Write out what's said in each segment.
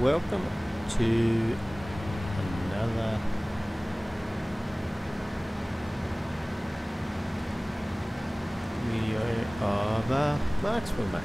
welcome to another video of uh, Marxville mate.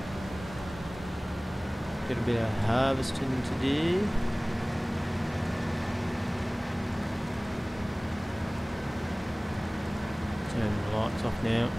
Got a bit of harvesting to do. Turn the lights off now.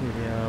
Video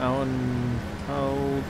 on hold.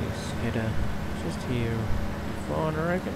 This header just here. Fine, I reckon.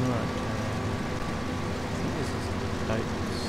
Right. I think this is oats.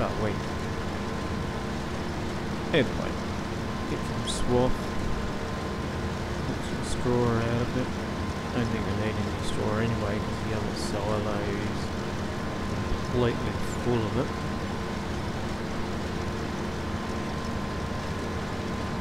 Oh, wait. Anyway, get some swath. Get some straw out of it. I don't think I need any straw anyway because the other silo is completely full of it.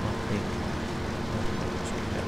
I think. I'll double check that.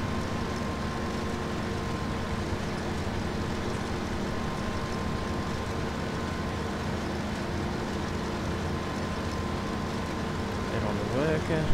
Get on the worker.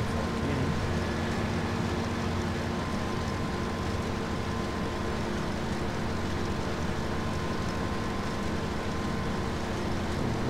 If I can.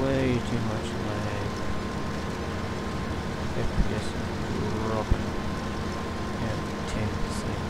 Way too much lag. FPS dropping at ten percent.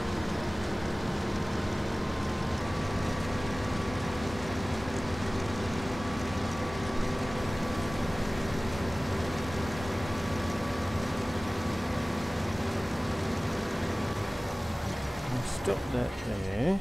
I'll stop that there.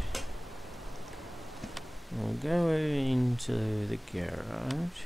We'll go into the garage.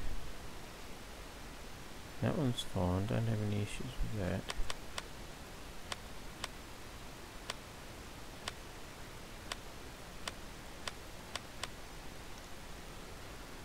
That one's fine, don't have any issues with that.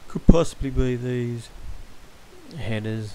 Could possibly be these headers.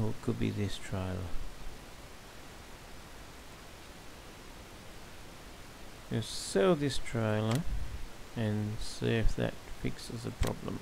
Or it could be this trailer. Just sell this trailer and see if that fixes the problem.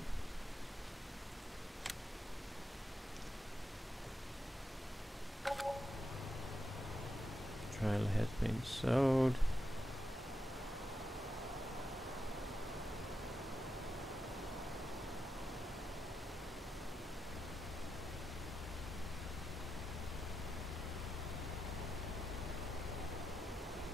Trailer has been sold.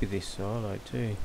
This silo too.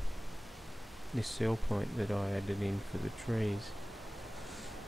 This sell point that I added in for the trees.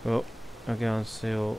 Well, I'll go and seal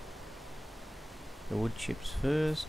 the wood chips first.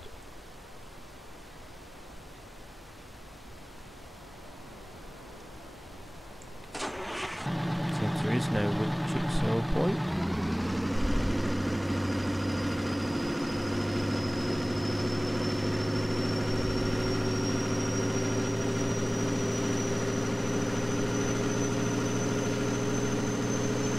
Since there is no wood chip sell point.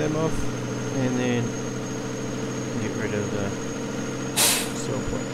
Them off and then get rid of the sell point.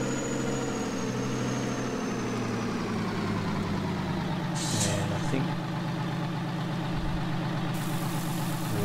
And I think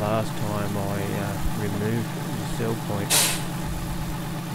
last time I uh, removed the sell point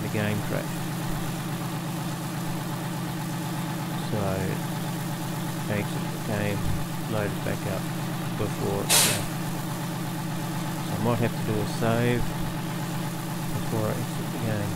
the game crashed. So exit the game, load it back up before it crashed. I might have to do a save before I exit the game.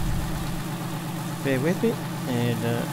Bear with me and uh,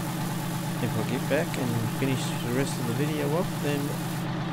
if I get back and finish the rest of the video off then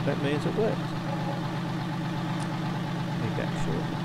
that means it worked back shortly.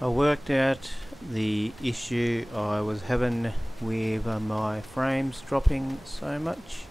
I worked out the issue I was having with uh, my frames dropping so much.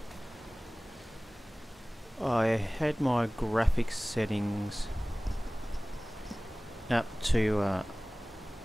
I had my graphics settings up to uh,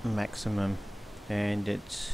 maximum and it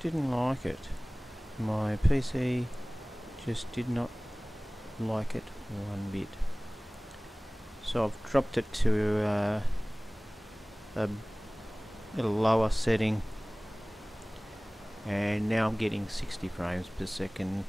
didn't like it. My PC just did not like it one bit. So I've dropped it to uh, a, a lower setting and now I'm getting 60 frames per second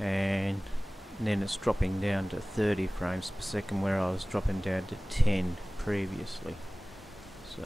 and then it's dropping down to 30 frames per second where I was dropping down to 10 previously. So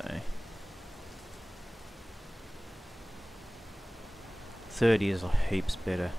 30 is heaps better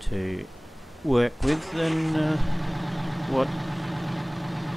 to work with than uh, what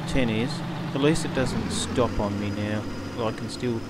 10 is. At least it doesn't stop on me now. I can still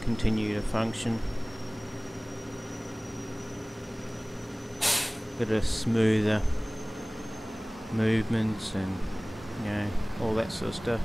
continue to function. Bit of smoother movements and you know all that sort of stuff.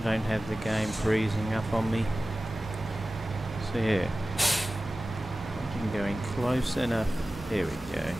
I don't have the game freezing up on me. So yeah. I'm going close enough. There we go.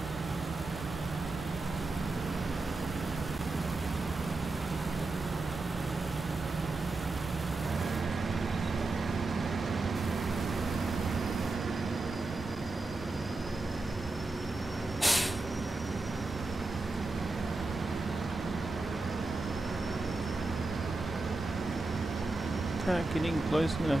Can't get in close enough.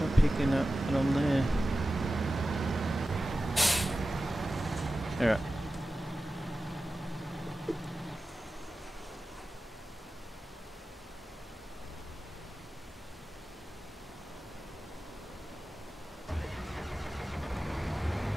Not picking up what I'm there. Alright.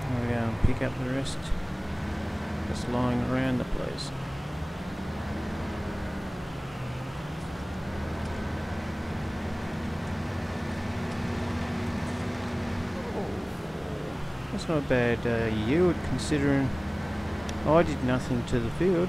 There we go, pick up the rest. Just lying around the place. That's not a bad uh, yield considering I did nothing to the field.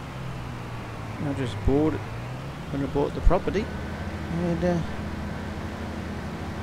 I just bought it when I bought the property. And uh,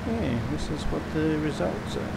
yeah, this is what the results are.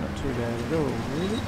Not too bad at all, really.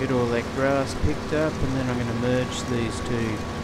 Get all that grass picked up and then I'm going to merge these two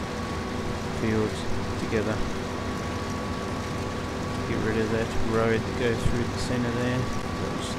fields together. Get rid of that road that goes through the centre there. just,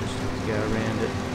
just have to go around it.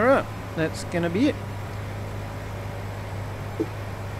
Alright, that's going to be it.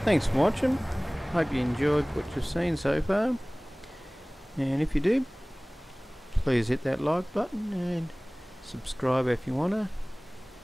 Thanks for watching. Hope you enjoyed what you've seen so far. And if you do, please hit that like button and subscribe if you wanna.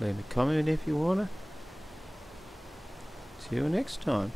Leave a comment if you wanna. See you next time.